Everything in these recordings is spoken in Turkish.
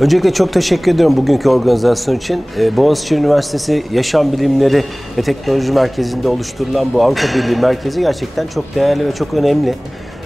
Öncelikle çok teşekkür ediyorum bugünkü organizasyon için. Ee, Boğaziçi Üniversitesi Yaşam Bilimleri ve Teknoloji Merkezi'nde oluşturulan bu Avrupa Birliği Merkezi gerçekten çok değerli ve çok önemli.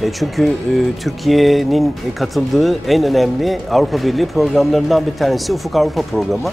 E, Çünkü e, Türkiye'nin katıldığı en önemli Avrupa Birliği programlarından bir tanesi Ufuk Avrupa Programı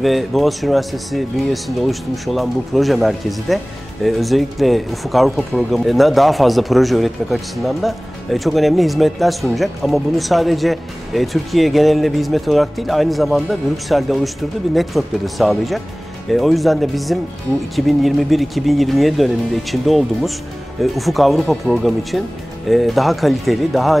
ve Boğaziçi Üniversitesi bünyesinde oluşturmuş olan bu proje merkezi de e, özellikle Ufuk Avrupa Programı'na daha fazla proje üretmek açısından da çok önemli hizmetler sunacak. Ama bunu sadece e, Türkiye geneline bir hizmet olarak değil, aynı zamanda Brüksel'de oluşturduğu bir network'le de sağlayacak. E, O yüzden de bizim bu 2021-2027 döneminde içinde olduğumuz e, Ufuk Avrupa Programı için e, daha kaliteli, daha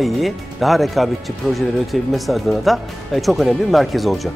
iyi, daha rekabetçi projeler üretebilmesi adına da e, çok önemli bir merkez olacak.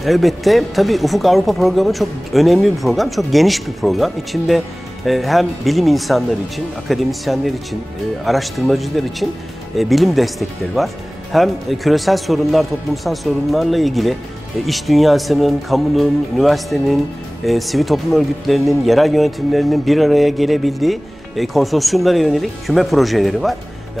Elbette tabii Ufuk Avrupa Programı çok önemli bir program, çok geniş bir program. İçinde e, hem bilim insanları için, akademisyenler için, e, araştırmacılar için e, bilim destekleri var. Hem e, küresel sorunlar, toplumsal sorunlarla ilgili e, iş dünyasının, kamunun, üniversitenin, e, sivil toplum örgütlerinin, yerel yönetimlerinin bir araya gelebildiği e, konsorsiyumlara yönelik küme projeleri var. E,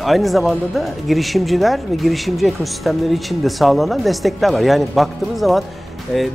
Aynı zamanda da girişimciler ve girişimci ekosistemleri için de sağlanan destekler var. Yani baktığımız zaman e,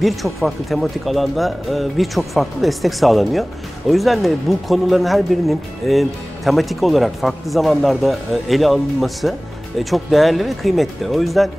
birçok farklı tematik alanda e, birçok farklı destek sağlanıyor. O yüzden de bu konuların her birinin e, tematik olarak farklı zamanlarda e, ele alınması çok değerli ve kıymetli. O yüzden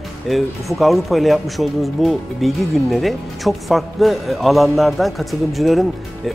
Ufuk Avrupa ile yapmış olduğunuz bu bilgi günleri çok farklı alanlardan katılımcıların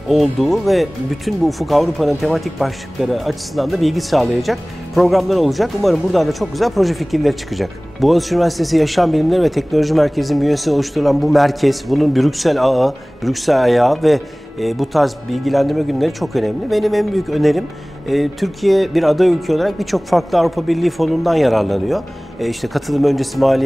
olduğu ve bütün bu Ufuk Avrupa'nın tematik başlıkları açısından da bilgi sağlayacak programlar olacak. Umarım buradan da çok güzel proje fikirleri çıkacak. Boğaziçi Üniversitesi Yaşam Bilimleri ve Teknoloji Merkezi'nin bünyesinde oluşturulan bu merkez, bunun Brüksel ağı, Brüksel ayağı ve e, bu tarz bilgilendirme günleri çok önemli. Benim en büyük önerim e, Türkiye bir aday ülke olarak birçok farklı Avrupa Birliği fonundan yararlanıyor. E, işte katılım öncesi mali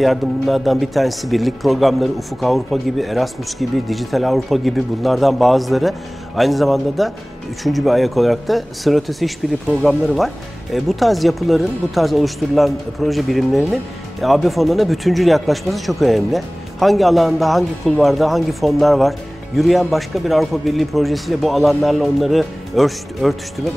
yardım bunlardan bir tanesi birlik programları, Ufuk Avrupa gibi, Erasmus gibi, Dijital Avrupa gibi bunlardan bazıları. Aynı zamanda da üçüncü bir ayak olarak da sıra ötesi işbirliği programları var. E, bu tarz yapıların, bu tarz oluşturulan proje birimlerinin e, AB fonlarına bütüncül yaklaşması çok önemli. Hangi alanda, hangi kulvarda, hangi fonlar var? Yürüyen başka bir Avrupa Birliği projesiyle bu alanlarla onları ört- örtüştürmek,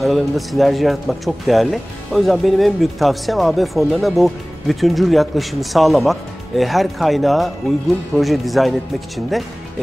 aralarında sinerji yaratmak çok değerli. O yüzden benim en büyük tavsiyem AB fonlarına bu bütüncül yaklaşımı sağlamak, e, her kaynağa uygun proje dizayn etmek için de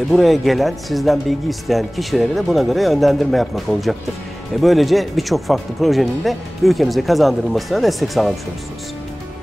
buraya gelen, sizden bilgi isteyen kişilere de buna göre yönlendirme yapmak olacaktır. E, Böylece birçok farklı projenin de ülkemize kazandırılmasına destek sağlamış olursunuz.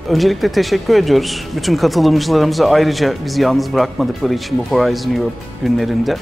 Öncelikle teşekkür ediyoruz. Bütün katılımcılarımıza ayrıca bizi yalnız bırakmadıkları için bu Horizon Europe günlerinde.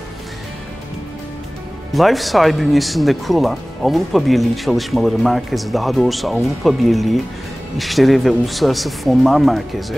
Lifesci bünyesinde kurulan Avrupa Birliği Çalışmaları Merkezi, daha doğrusu Avrupa Birliği İşleri ve Uluslararası Fonlar Merkezi,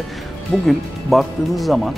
bugün baktığınız zaman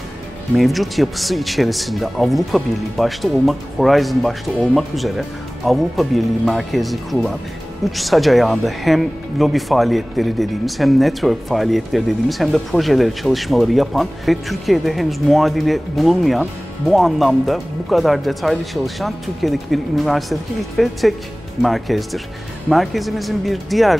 mevcut yapısı içerisinde Avrupa Birliği başta olmak, Horizon başta olmak üzere Avrupa Birliği merkezi kurulan üç sac ayağında hem lobi faaliyetleri dediğimiz hem network faaliyetleri dediğimiz hem de projeleri çalışmaları yapan ve Türkiye'de henüz muadili bulunmayan bu anlamda bu kadar detaylı çalışan Türkiye'deki bir üniversitedeki ilk ve tek merkezdir. Merkezimizin bir diğer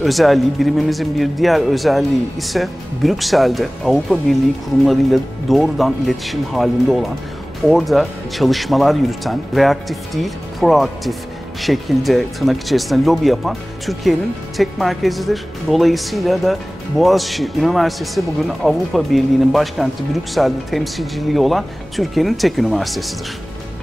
özelliği, birimimizin bir diğer özelliği ise Brüksel'de Avrupa Birliği kurumlarıyla doğrudan iletişim halinde olan, orada çalışmalar yürüten, reaktif değil, proaktif şekilde tırnak içerisinde lobi yapan Türkiye'nin tek merkezidir. Dolayısıyla da Boğaziçi Üniversitesi bugün Avrupa Birliği'nin başkenti Brüksel'de temsilciliği olan Türkiye'nin tek üniversitesidir.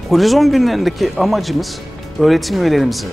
Horizon günlerindeki amacımız öğretim üyelerimizi,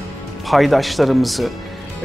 paydaşlarımızı,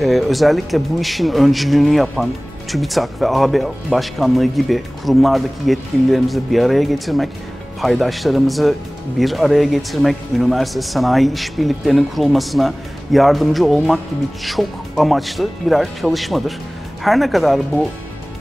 e, özellikle bu işin öncülüğünü yapan TÜBİTAK ve AB Başkanlığı gibi kurumlardaki yetkililerimizi bir araya getirmek, paydaşlarımızı bir araya getirmek, üniversite sanayi işbirliklerinin kurulmasına yardımcı olmak gibi çok amaçlı birer çalışmadır. Her ne kadar bu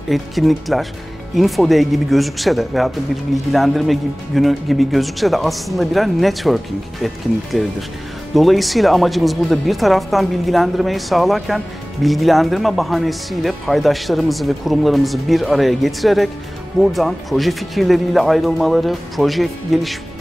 etkinlikler Info Day gibi gözükse de veyahut da bir bilgilendirme gibi, günü gibi gözükse de aslında birer networking etkinlikleridir. Dolayısıyla amacımız burada bir taraftan bilgilendirmeyi sağlarken bilgilendirme bahanesiyle paydaşlarımızı ve kurumlarımızı bir araya getirerek buradan proje fikirleriyle ayrılmaları, proje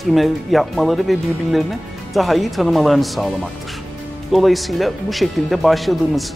geliştirme yapmaları ve birbirlerini daha iyi tanımalarını sağlamaktır. Dolayısıyla bu şekilde başladığımız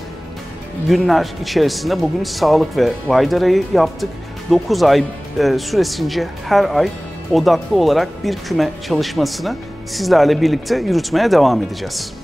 günler içerisinde bugün sağlık ve Vaydara'yı yaptık. 9 ay e, süresince her ay odaklı olarak bir küme çalışmasını sizlerle birlikte yürütmeye devam edeceğiz.